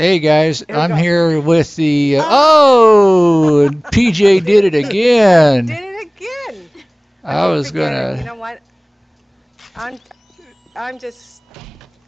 Hey guys, Here I'm here with the. Uh, oh, PJ did it again. Did it again. I Okay, was it. You know what? I'm, I'm just.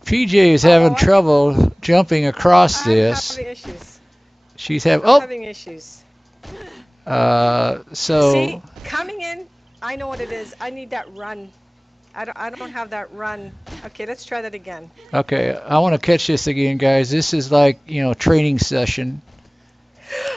PJ is having Oh, I- trouble jumping across I'm this. having issues. She's having. Oh, having issues. uh, so. See, coming in, I know what it is. I need that run. I don't, I don't have that run. Okay, let's try that again. Okay, I want to catch this again, guys. This is like you know training session.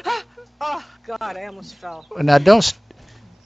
Oh God, I almost fell. Now don't.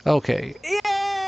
Okay. Yay!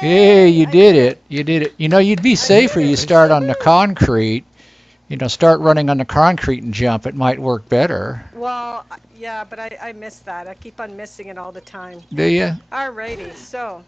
Yeah, you I did it. You did it. You know, you'd be safer. You start on the concrete. You know, start running on the concrete and jump. It might work better. Well, yeah, but I, I miss that. I keep on missing it all the time. Do you? Alrighty, so.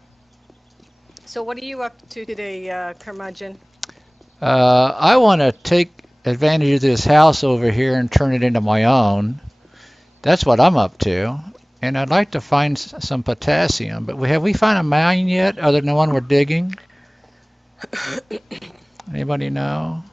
So what are you up to today, uh, Curmudgeon? Uh, I want to take advantage of this house over here and turn it into my own. That's what I'm up to. And I'd like to find some potassium, but we have we found a mine yet, other than the one we're digging? Anybody know?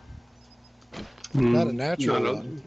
Not a Mm, natural no, no. one.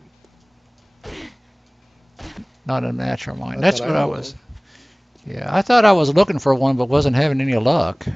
Not a natural mine. Not That's what I I was. Yeah, I thought I was looking for one, but wasn't having any luck.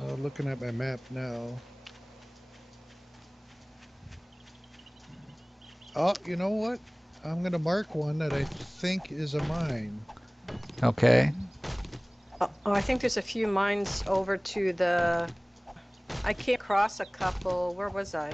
Uh, looking at my map now. Oh, you know what? I'm gonna mark one that I think is a mine. Okay. Oh, oh, I think there's a few mines over to the. I came across a couple. Where was I?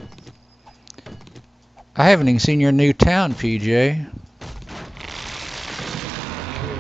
I haven't even seen your new town, PJ.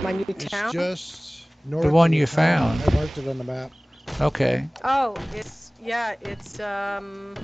My new town? It's town? just north. one you found. I marked it on the map. Okay. Oh, it's yeah, it's um.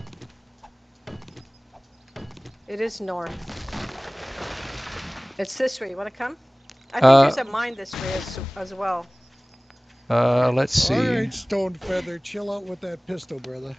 It is north. It's this way. You want to come? I think Uh, there's a mine this way as, as well. Uh, let's see. All right, Stone Feather, chill out with that pistol, brother.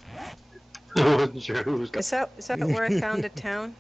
I wasn't sure who was going. Is that is that where I found a town?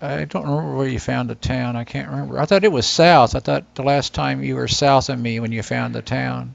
I don't remember where you found the town. I can't remember. I thought it was south. I thought the last time you were south of me when you found the town.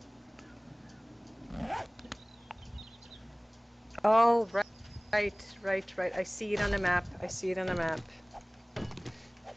Oh, right, right, right, right. I see it on the map. I see it on the map.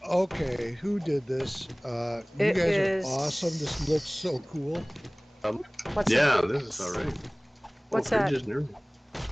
Okay, who did this? Uh, you It guys is- are awesome. This looks so cool. What's Yeah, it? this is all right. What's oh, that?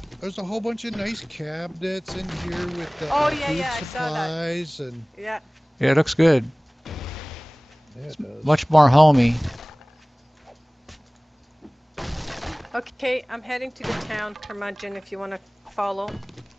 Fridge is near. There's a whole bunch of nice cabinets in here with the Oh, uh, yeah, food yeah, I saw supplies and Yeah. Yeah, it looks good. yeah, it does. Much more homey. Okay, I'm heading to the town, Curmudgeon, if you want to follow.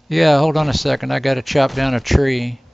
Yeah, hold on a second. I got to chop down a tree.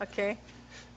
Okay.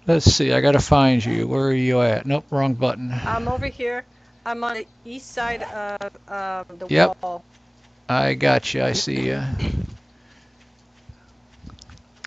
Let's see. I got to find you. Where are you at? Nope, wrong button. I'm over here. I'm on the east side of uh, the Yep. wall. I got you. I see you.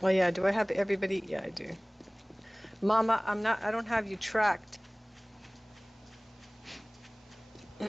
Oh yeah, do I have everybody? Yeah, I do. Mama, I'm not. I don't have you tracked.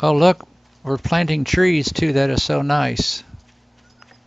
Oh, look. We're planting trees too. That is so nice.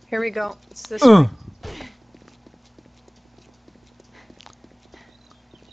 Here we go. It's this. Uh.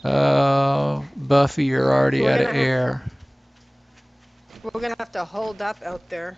Uh, Buffy, you're already We're out of gonna air. We're gonna have to hold up out there.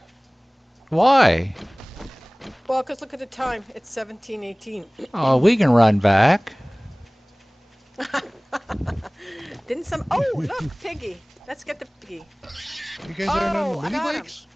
Why? Well, cause look at the time. It's 17:18. Oh, we can run back. Didn't some? Oh, look, piggy. Let's get the piggy. You guys aren't Oh, on the mini bikes?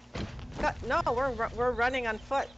Got- No, we're we're running on foot.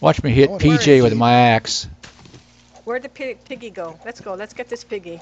Watch me hit Oh, PJ with my axe. Where'd the pig, piggy go? Let's go. Let's get this piggy.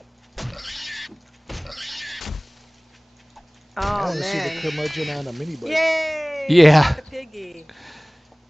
I Oh want to see the curmudgeon on a mini bike. Yay! Yeah. The piggy.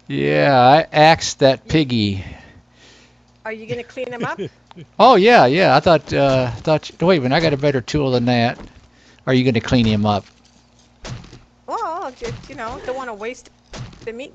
Yeah, I axed that piggy. Are you gonna clean him up? Oh yeah, yeah. I thought, uh, thought. Wait a minute, I got a better tool than that. Are you going to clean him up? well, just, you know, don't want to waste the meat.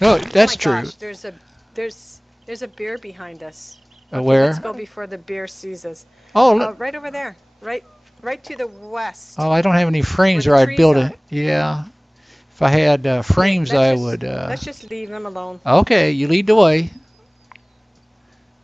No, Oh that's my true. Gosh, there's a there's there's a bear behind us. Uh, Okay, where? Let's go before the beer sees us. Oh, Uh, right over there. Right right to the west. Oh, I don't have any frames, or I'd build it. Yeah. If I had uh, frames, let's I just- would. Uh... Let's just leave them alone. Okay, you lead the way.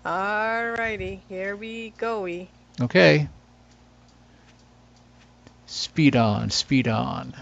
Alrighty, here we go. Okay. Speed on, speed on.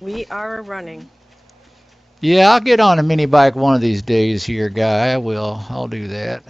We are running. Yeah, I'll get on a mini bike one of these days here, guy. I will. I'll do that.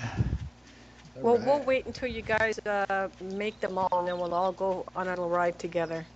Well, we'll wait until you guys uh, make them all, and then we'll all go on a little ride together.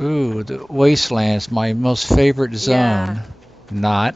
Ooh, the wasteland's my most favorite zone. Yeah. Not.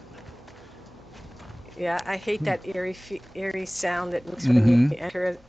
Yeah, I hate Hmm. that eerie, eerie sound that makes when Mhm. you enter it.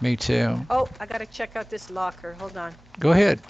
Me too. Oh, I gotta check out this locker. Hold on. Go ahead.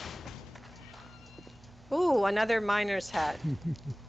Ooh, another miner's hat.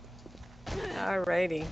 Alrighty.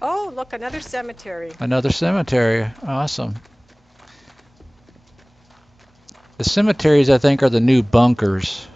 Oh, look, another cemetery. Another cemetery. Awesome. The cemeteries, I think, are the new bunkers.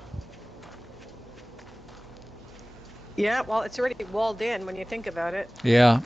Yeah, well, it's already walled in when you think about it. Yeah.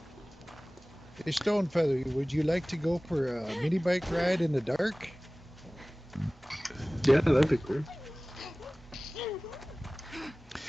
Hey, Stone Feather, would you like to go for a mini bike ride in the dark? Yeah, that'd be great.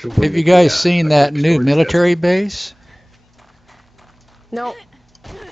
Have you guys seen that new military base? No,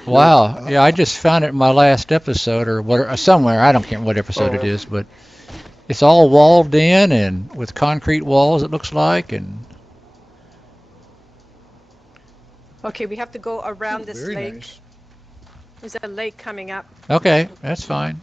Wow. Yeah, I just found it in my last episode or what uh, somewhere. I don't care what episode it Oh. is, but it's all walled in and with concrete walls it looks like and okay, we have to go around this Very lake. nice. There's a lake coming up. okay, that's fine.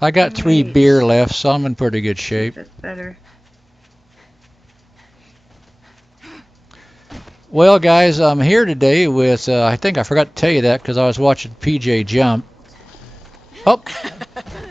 I got 3 Nice. beer left, so I'm in pretty good shape. That's better. Well, guys, I'm here today with, uh, I think I forgot to tell you that because I was watching PJ jump. Oh,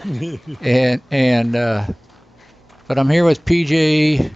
and, and, uh, but I'm here with PJ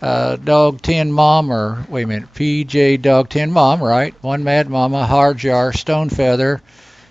uh, Dog 10 Mom, or wait a minute, PJ Dog 10 Mom, right? One Mad Mama, Harjar, Stone Feather,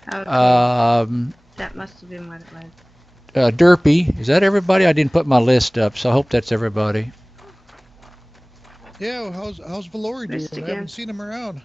Okay, um, that must have been what it was. Uh, Derpy. Is that everybody? I didn't put my list up, so I hope that's everybody. Yeah, well, how's how's Valori doing? Missed I haven't seen him around.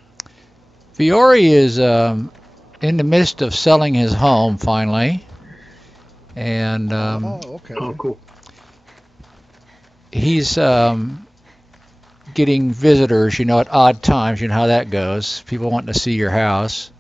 Fiore is um, in the midst of selling his home finally, and um, oh, okay. Oh, cool. he's um, getting visitors. You know, at odd times. You know how that goes. People wanting to see your house.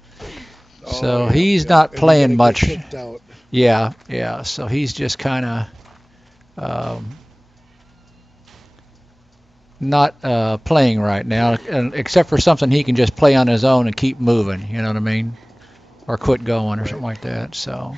so yeah, he's yeah. not playing you're much. Get kicked out. Yeah, yeah. So he's just kind of um, not uh, playing right now, and- except for something he can just play on his own and keep moving. You know what I mean? Or quit going or something like that. So.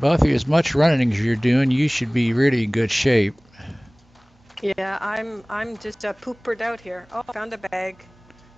Buffy, as much running as you're doing, you should be really in good shape. Yeah, I'm I'm just uh, poopered out here. Oh, found a bag.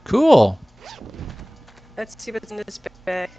Cool. Let's see what's in this bag.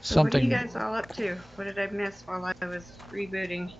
So what are you guys all up to? What did I miss while I was rebooting?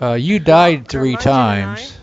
Uh, you died Well, three Armando and I- times.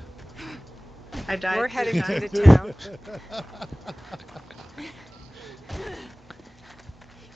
I died. We're heading times. to town.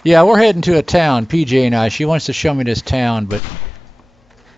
Yeah, we're heading to a town, PJ and I. She wants to show me this town, but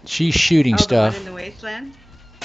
she's shooting Oh, stuff. in the wasteland?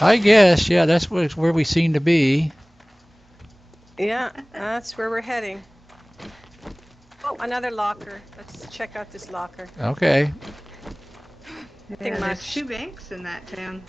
I guess, yeah, that's where, where we seem to be. Yeah, that's where we're heading. Oh, another locker. Let's check out this locker. Okay. Nothing Yeah, there's much. two banks in that town.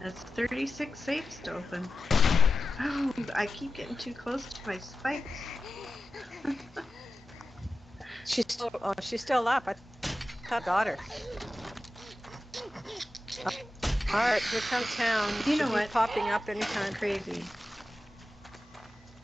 That's 36 safes to open. Oh, I keep getting too close to my spikes. She's still, oh, she's still up. I thought got her. Uh, all right, here comes town. You know Should be what? Popping up anytime. Crazy.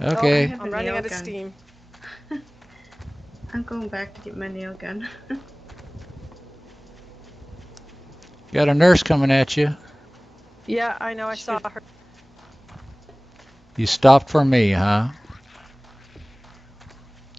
Okay. have I'm running nail out of gun. steam. I'm going back to get my nail gun. Got a nurse coming at you. Yeah, I know. I saw her. You stopped for me, huh?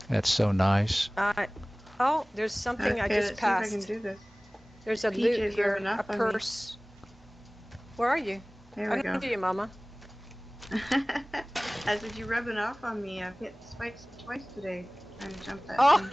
That's so nice. Uh, oh, there's something I Okay, just let's see if I can passed. do this. There's a PJ's loot here, a up on me. purse. Where are you? There I we don't go. you, Mama. As if you're rubbing off on me, I've hit spikes twice today. Trying to jump that Oh.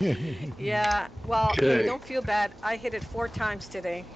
yeah. Well, hey, Okay. don't feel bad. I hit it four times today.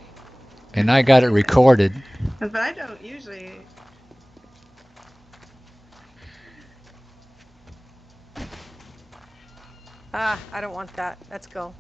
And I got it recorded. But I don't usually. Ah, I don't want that. Let's go.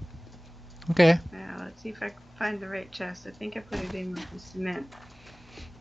Okay. Now, let's see if I can find the right chest. I think I put it in with the cement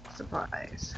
supplies.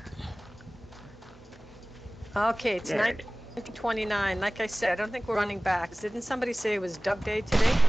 Okay, it's There nine it is. twenty-nine. Like I said, I don't think we're running back. Didn't somebody say it was Dub Day today?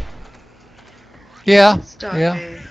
Yeah, Stop yeah. it.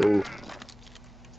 Oh,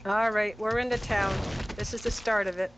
All right, we're in the town. This is the start of it.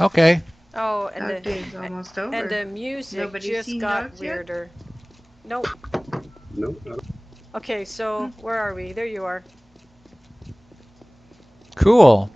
Okay. Oh, and Dog the day's almost over. and the music Nobody's just seen got dogs yet? weirder. Nope. no, no. Okay, so hmm. where are we? There you are. Cool.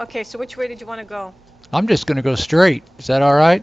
Okay, so which way did you want to go? I'm just gonna go straight. Is that all right?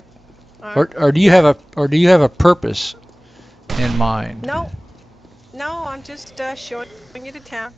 Uh, Or, or do you have a or do you have a purpose in mind? No, no, I'm just uh, showing you the town.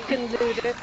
You can loot it.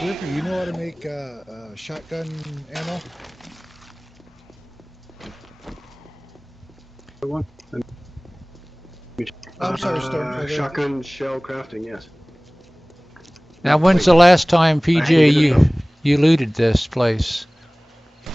Ripper, you know how to make uh, uh, shotgun ammo? I'm sorry, Uh, Stormfeather. Shotgun shell crafting, yes. Now, when's the last time, PJ, you you looted this place?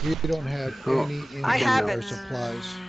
We don't have Oh. any in I our haven't. supplies.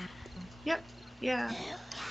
Yeah.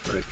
Right.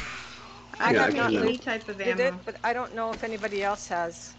I Yeah, I have can not do Any type of it, ammo. but I don't know if anybody else has.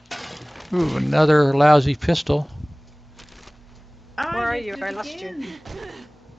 Ooh, another lousy pistol. Oh, Where are you? I lost you.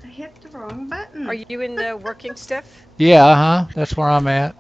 I hit the wrong button. Are you in the working stiff? Yeah, uh huh. That's where I'm at.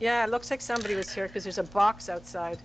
Yeah, it looks like somebody was here because there's a box outside.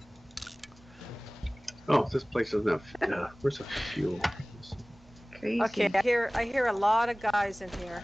Oh, this place doesn't have. Uh, where's the fuel? Crazy. Okay, I hear I hear a lot of guys in here.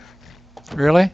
Really?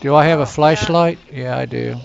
Do I have Oh, a flashlight? Yeah, I do.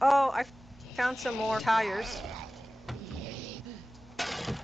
Oh, I found some more tires.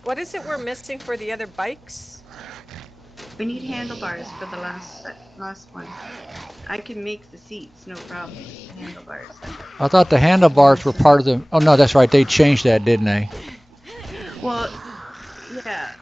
What is it we're missing for the other bikes? We need handlebars for the last last one. I can make the seats, no problem. Handlebars. I thought the handlebars were part of the. Oh no, that's right. They changed that, didn't they? Well, yeah.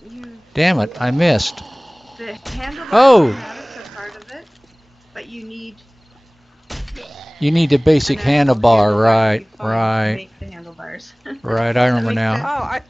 You Damn it, I missed. the handlebars Oh. are part of it, but you need You need the basic handlebar, handlebar right? to be fine to Right, Make the handlebars. right. I remember now. sense? Oh, I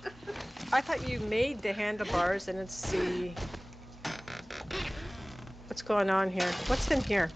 I thought you made the handlebars and it's the What's going on here? What's in here?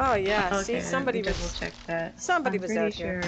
Oh yeah, okay, see let me somebody double was check that. somebody I'm was pretty out here.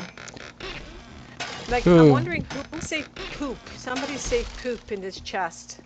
like Who? I'm wondering who say poop. Somebody say poop in this chest.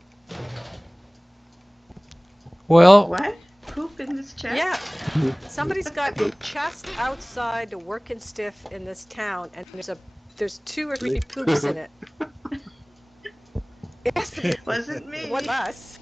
Well, What? Poop in this chest? Yeah. Somebody's got a chest outside the working stiff in this town and there's a there's two or three poops in it. Yes, it Wasn't me. was us.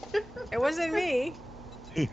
It wasn't me.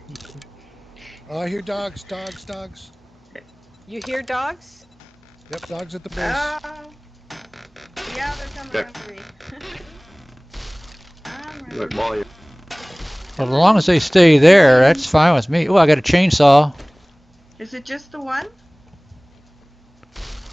Oh, I hear dogs, dogs, dogs. You hear dogs? Yep, dogs at the base. Oh. Yeah, they're coming Yeah. after me. I'm Right, running. as long as they stay there, that's fine with me. Oh, I got a chainsaw. Is it just the one?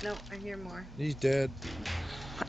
Nope, I hear more. He's dead.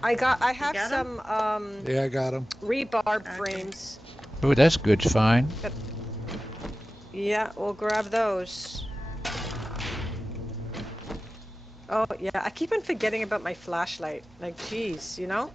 I got I have got 'em? some um Yeah, I got him. rebar Okay. frames. Oh, that's good. Fine. Yeah, we'll grab those. Oh yeah, I keep on forgetting about my flashlight. Like, geez, you know?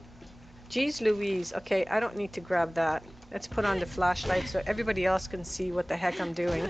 Geez, Louise. Okay, I don't need to grab that. Let's put on the flashlight so everybody else can see what the heck I'm doing.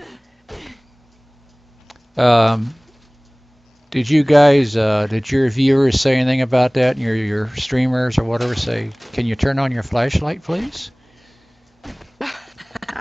Um, did you guys, uh, did your viewers say anything about that? Your your streamers or whatever say, can you turn on your flashlight, please?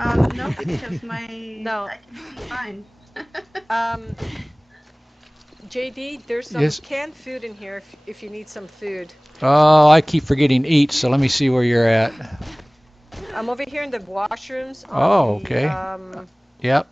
Um, no, because my No. I can see fine. Um, JD, there's some Yes. canned food in here if, if you need some food. Oh, I keep forgetting eat. So let me see where you're at. I'm over here in the washrooms. on Oh, the, okay. Um, Yep.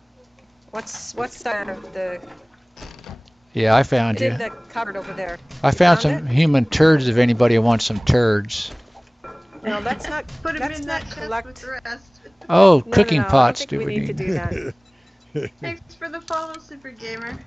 what's what's that? The Yeah, I found it's you. in the cupboard over there. I found found some human turds. If anybody wants some turds. No, let's not. Put him in that collect. with the rest. Oh, No, cooking no, no, pots. I don't think do we need to do that. Thanks for the follow, Super Gamer.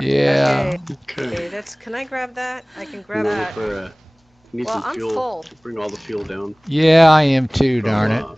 Yeah. Okay. Okay. Okay, that's. Can I grab that? I can grab Roll that. for, uh, need Well, some I'm fuel. full. Bring all the fuel down. Yeah, I am too. from, Darn it. uh,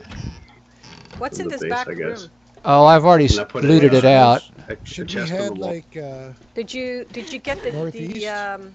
What's from in the this base, back I guess. room? Oh, I've already And s- I put it looted it out. a- a Should we had like uh, Did you did you get the Northeast? the um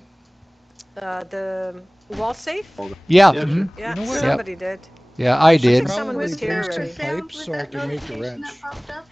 uh the wall safe? Yeah. Yeah, mhm. Yeah, know what? somebody did. Yeah, I think did. someone was here bring some pipes so I can make a wrench. that popped up?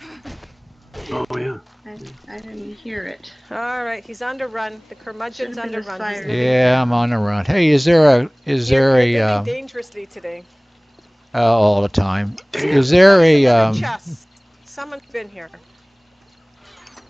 Oh yeah. I, I didn't hear it. All right, he's on the run. The curmudgeon's on the the run. fire. Yeah, I'm on the run. Hey, is there a is You're- there a um, dangerously today. uh, all the time? Is there a um, chest. Someone's been here.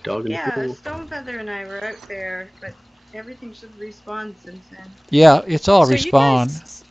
Dog in the Yeah, pool. Stonefeather and I were out there, but everything should respawn since then. yeah? It's all So you respawn. guys,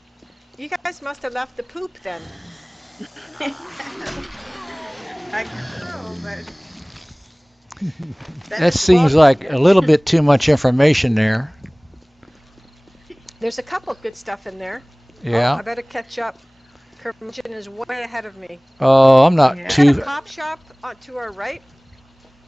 you guys must have left the poop then. I don't know, but. That seems like a little bit too much information there. There's a couple of good stuff in there. Oh, I better catch up. Curmudgeon is way ahead of me. Oh, I'm not Yeah. Is that a too. pop shop uh, to our right?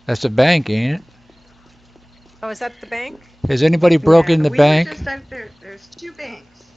That's a bank, ain't it? Oh, is that the bank? Has anybody broken the we bank? Were just out there. There's two banks.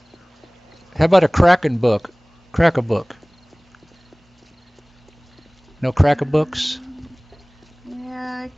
How about a Crack a book? Crack a book. No crack a books? Yeah, I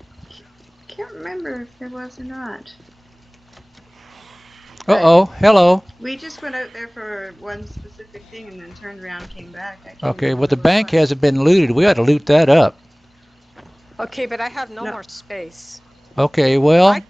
can't remember if there was or not. Uh oh. Hello. We just went out there for one specific thing and then turned around and came back. I Okay. remember Well, the bank was. hasn't been looted. We ought to loot that up. Okay, but I have no, No. more space. Okay. Well. I-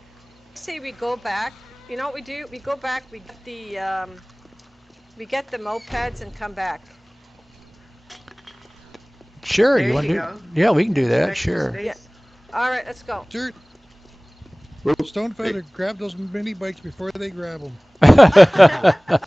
Say we go back. You know what we do? We go back. We get the um, we get the mopeds and come back. Sure. There you want to do? go. Yeah, we can do that. Sure. space. Yeah. All right, let's go. Dirt. Whoa. Stonefeather, grab those mini bikes before they grab them.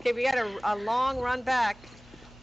Okay, we got a, a long run back.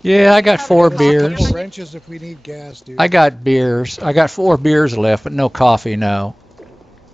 yeah, I got four beers. wrenches if we need gas, dude. I got beers. I got four beers left, but no coffee. No.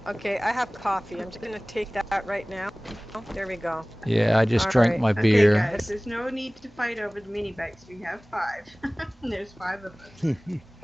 Okay, I have coffee. I'm just gonna take that right now. Oh, there we go. Yeah, I just All drank right. my Okay, beer. guys, there's no need to fight over the mini bikes. We have five. there's five of us.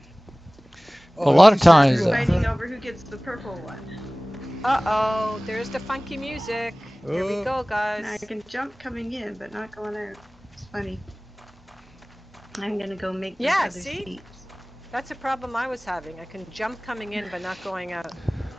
Oh, a lot of you said times, you Uh, fighting over who gets the purple one. Uh oh, there's the funky music. Here we Oh. go, Now I can jump coming in, but not going out. It's funny. I'm gonna go make these Yeah, other see? seats. That's a problem I was having. I can jump coming in, but not going out.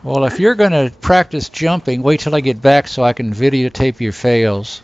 Well, if you're going to practice jumping, wait till I get back so I can videotape your fails.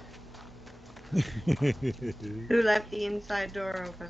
Who left the inside door open?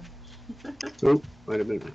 Oh, might have been.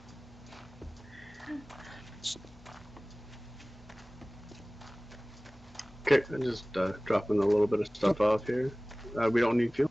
Okay, I'm just uh, dropping a little bit of stuff off here. Uh, we don't need fuel.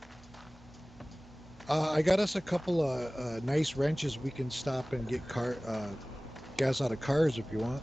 Uh, I got us a couple of uh, nice wrenches we can stop and get car uh, gas out of cars if you want.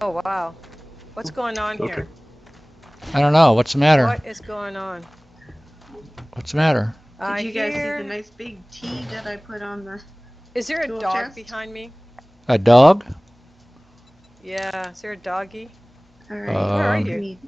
Oh wow, what's going on Okay. here? I don't know. What's the matter? What is going on? What's the matter? Did I you guys hear- see the nice big T that I put on the? Is there a dog chest? behind me? A dog? Yeah, is there a doggy? All right. Um, Where are I you? need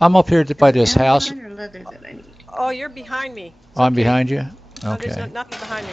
I'm up here by this house. Or leather that I need. Oh, you're behind me. It's Oh, I'm okay. behind you? No, there's Okay. no, nothing behind me.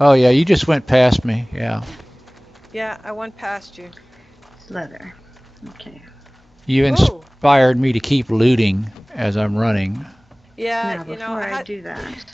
Oh, yeah, you just went past me. Yeah. Yeah, I went past you. It's leather. Okay. You Ooh. inspired me to keep looting as I'm running. Yeah, now you know, before I I, had, do that.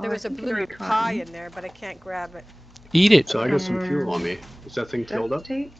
there oh, was I a think I blueberry wrote pie in there, but I can't grab it. Eat it. So I got some fuel on me. Is that thing filled up? tape?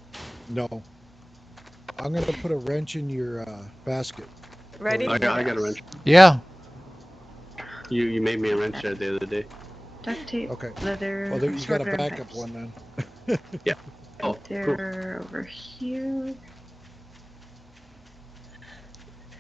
No. I'm gonna put a wrench in your uh, basket. Ready? I got, I got a wrench. Yeah. You you made me a wrench there the other day. Duct tape. Okay. Leather. Well, there, you got a backup pipes. one then. yeah. Oh, Right there, over here.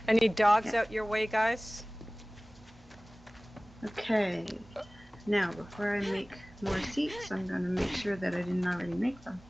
Any dogs out your way, guys? Okay. Now, before I make more seats, I'm gonna make sure that I didn't already make them.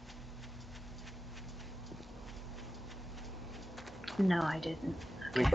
No, I didn't.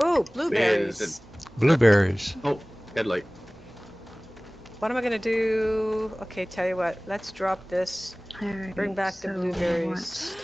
Ooh, blueberries. Blueberries. Oh, headlight. What am I gonna do? Okay, tell you what. Let's drop this. Alright, Bring back the so I blueberries.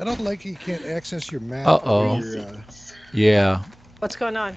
I don't like you can't access your map Uh-oh. your, uh. Yeah. What's going on?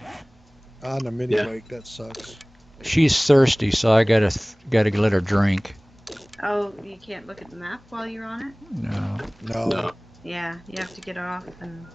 on the mini Yeah. bike. That sucks. She's thirsty, so I gotta gotta let her drink. Oh, you can't look at the map while you're on it? No. No. No. Yeah, you have to get off and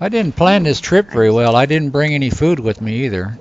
I didn't plan this trip very well. I didn't bring any food with me either.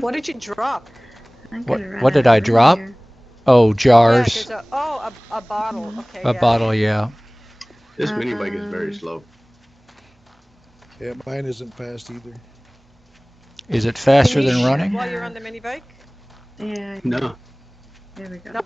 What did you drop? What- what did I drop? here. Oh, jars. there's a, oh, a, a bottle. Okay. A yeah. bottle, yeah. This mini bike is very Um, slow. Yeah, mine isn't fast either. Is it faster than running? While you're on the mini bike? Yeah, No. there we go. No.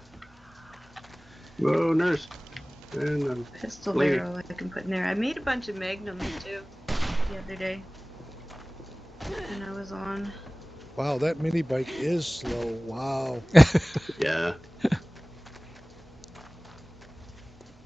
Whoa, nurse. And um, Pistol Bleed. barrel I can put in there. I made a bunch of magnums too the other day. And I was on. Wow, that mini bike is slow. Wow. yeah.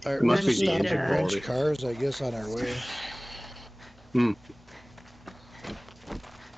All right, must be the stopping engine quality. cars, I guess, on our way.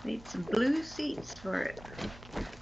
Made some blue seats for it.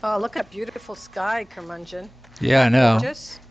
Oh, look at beautiful sky, Curmudgeon. Yeah, I know. Just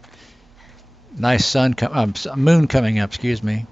Nice sun, com- um, moon coming up. Excuse me.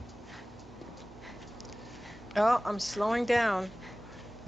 oh, I'm slowing down.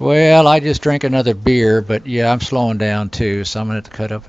Well, I just drank another beer, but yeah, I'm slowing down too, so I'm gonna have to cut up.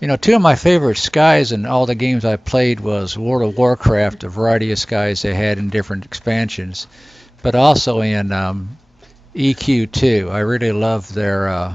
You know, two of my favorite skies in all the games I played was World of Warcraft, a variety of skies they had in different expansions, but also in um, EQ2. I really loved their uh,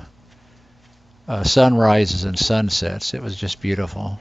uh, sunrises and sunsets. It was just beautiful.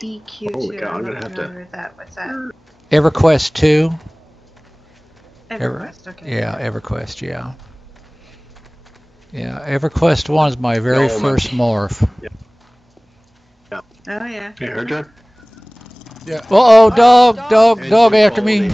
EQ2. Holy cow, I'm I'm gonna have to- familiar that. What's that? EverQuest 2. EverQuest. Okay. Yeah, EverQuest. Yeah. Yeah, EverQuest 1 is my very No, my- first morph. Oh yeah. Hey, Herger. Yeah. Uh oh, dog, dog. dog, dog after me.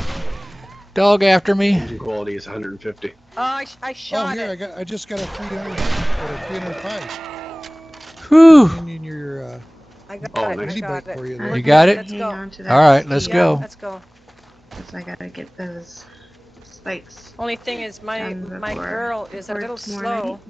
Dog after me. Engine quality is 150. Oh, I, sh- I Oh, shot here, I it. got. I just got a 300 or a 305 Whew. in your uh, I got Oh, it. nice. I got it. for you You got it? Let's go. on to that All right, let's Yeah, go. let's go. 'cause I gotta get those spikes. Only thing is, my my girl is a little tomorrow slow.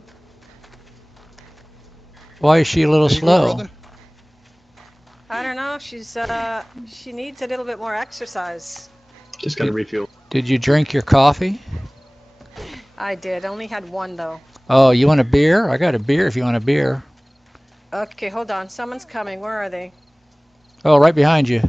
Why is she a little there you go, slow? I don't know. She's uh, she needs a little bit more exercise. Just gotta refuel. Did you drink your coffee? I did. Only had one though. Oh, you want a beer? I got a beer if you want a beer. Okay, hold on. Someone's coming. Where are they? Oh, right behind you.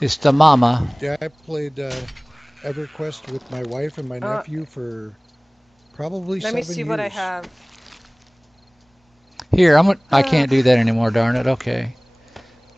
It's the mama. Yeah, I played uh, EverQuest with my wife and my Uh, nephew for probably Let me see what I have. Here, I'm. gonna- I can't do that anymore. Darn it. Okay.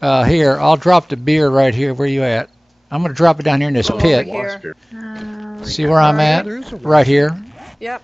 Uh, here, I'll drop the beer right here. Where you at? I'm gonna drop it down here in this Oh, pit. here. Lost here. Uh, See where I'm Oh, at? there is a Right here. Yep.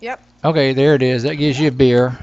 Yep. Okay, there it is. That gives you a beer.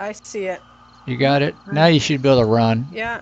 I see it. You got it. Now you should be able to run. Yeah.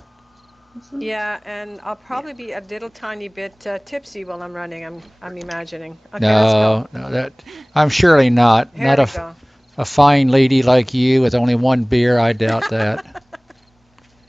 Yeah, and I'll probably be a little tiny bit uh, tipsy while I'm running. I'm I'm imagining. Okay, no, no, that I'm surely not. Here not we a, f- go. a fine lady like you with only one beer. I doubt that.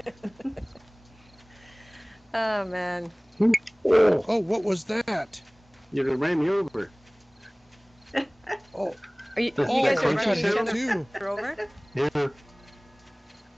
Oh man. Oh, what was that? you done ran me over. Oh, Are you, Oh, you guys are I running each other too. over? Yeah.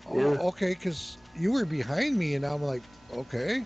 Oh, Yeah. okay, because you were behind me, and I'm like, okay.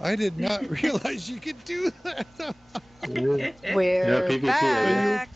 I did not realize you could do that. yeah. We're PvP, back.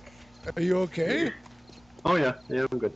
Are you okay? Oh yeah, yeah, I'm good.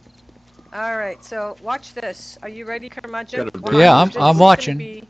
All right, so watch this. Are you ready, Curmudgeon? Got a Watch. big- Yeah, I'm- I'm watching. be-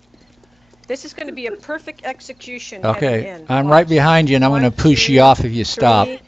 this is going to be a perfect execution. heading Okay, in. I'm right behind you, and I'm going to push you off if you stop. Three.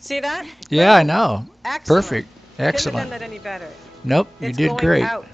See that? Yeah, I Boom. know. Excellent. Perfect. Couldn't have done Excellent. that any better. Nope, you It's did going great. out.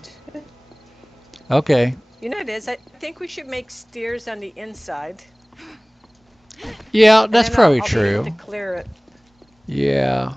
Okay. You know what it is? I think we should make steers on the inside. Yeah, that's then I'll- probably I'll be able true. to clear it. Yeah.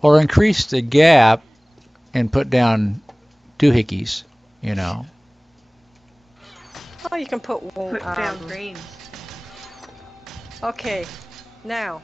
Or increase the gap and put down doohickeys, you know. Oh, you can put. Put down um, grains. Okay, now.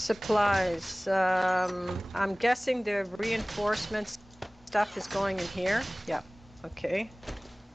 Supplies. Um, I'm guessing the reinforcements stuff is going in here. Yeah. Okay.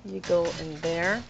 You go in there.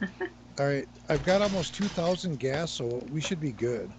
All right, I've got almost 2,000 gas, so we should be good.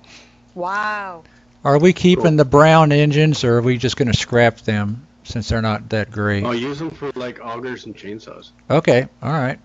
Wow. Are we keeping Cool. the brown engines or are we just going to scrap them since they're not that great? I'll use them for like augers and chainsaws. Okay, all right.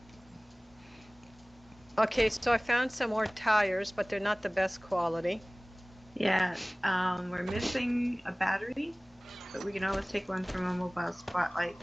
Okay, so I found some more tires, but they're not the best quality. Yeah, um, we're missing a battery, but we can always take one from a mobile spotlight.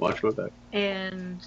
Watch my back. And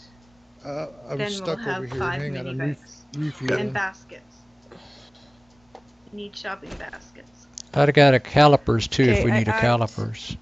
Uh, I'm then stuck we'll have here. five Hang on, mini I'm ref- bikes refueling. and baskets. You need shopping baskets. I'd have got a calipers too if Okay, we I- need a I- calipers.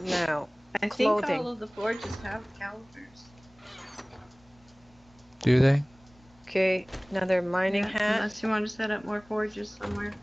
Now, I think Clothing. all of the forges have calipers. Do they? Okay, another mining Yeah, hat. Unless you want to set up more forges somewhere.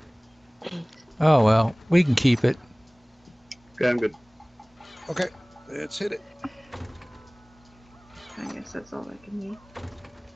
Oh well, we can keep it. Okay, I'm good. Okay, let's hit it. I guess that's all I can need.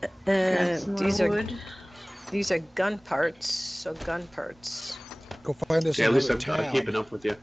Uh, Grab And some more these are wood. these are gun parts. So gun parts. Go find us Yeah, at least I'm, I'm town. keeping up with you.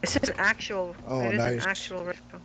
This is an actual. Oh, it is nice. an actual. rifle.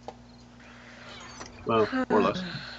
Well, more or less.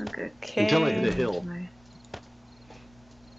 Okay. Okay. Until I hit a hill.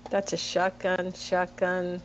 That's a shotgun. Shotgun.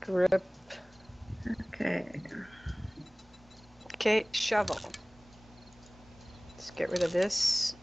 Grip. Okay. Okay, shovel. Let's get rid of this.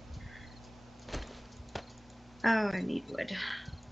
Oh, I need wood.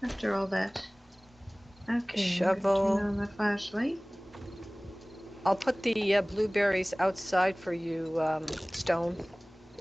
After all that. Okay. I'm gonna Shovel. Turn on my flashlight. I'll put the uh, blueberries outside for you, um, Stone.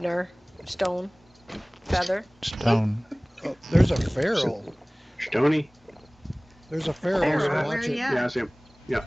Ner. Stone. Feather. Stone. Oh, there's a feral. Stony? There's a feral. Feral. Where watch are it. you? Yeah, I see him. Yeah.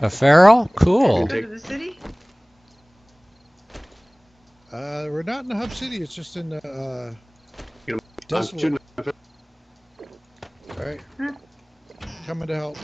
A feral? Cool. Go to the city? Uh, we're not in the hub city. It's just in the. Uh, I'm desolate. shooting at it. All right. Huh. Coming to help.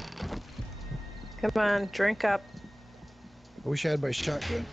Come on, drink up. I wish I had my shotgun.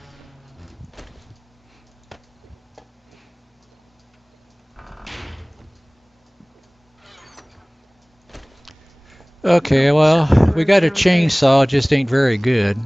Okay, well, we got a chainsaw, just ain't very good.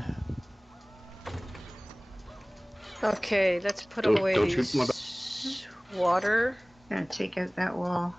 Okay, let's put Don't- away don't shoot these water Gonna take out that wall.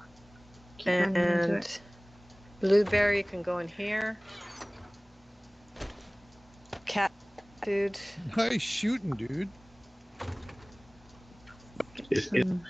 Keep and it. blueberry can go in here. Cat dude. Nice shooting, dude. Get hmm. It's- it's- some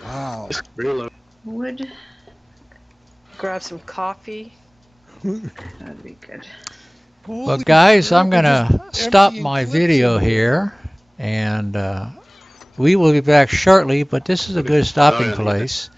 Wow. Real low. wood. Grab some coffee. That'd be good. Well, Holy guys, I'm gonna stop my video in here, and uh, we will be back shortly. But this is a good stopping place,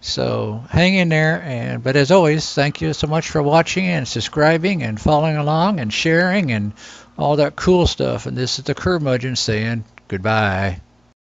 so hang in there. And but as always, thank you so much for watching and subscribing and following along and sharing and all that cool stuff. And this is the Curmudgeon saying goodbye.